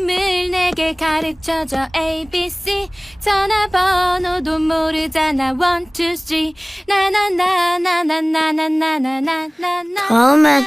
내게 가르쳐줘 ABC 전화번호도 모르잖아. One two three. 나나나나나나나나나나나 다음엔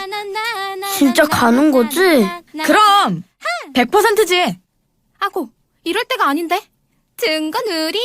진짜 가는 거지? 그럼 100%지. 아고 이럴 때가 아닌데? 등거누리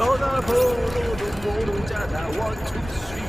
전화번호도 모르잖아. 원투쓰리.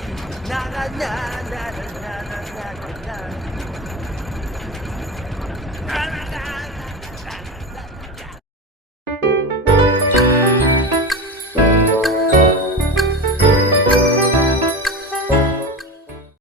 나나나나나나나나나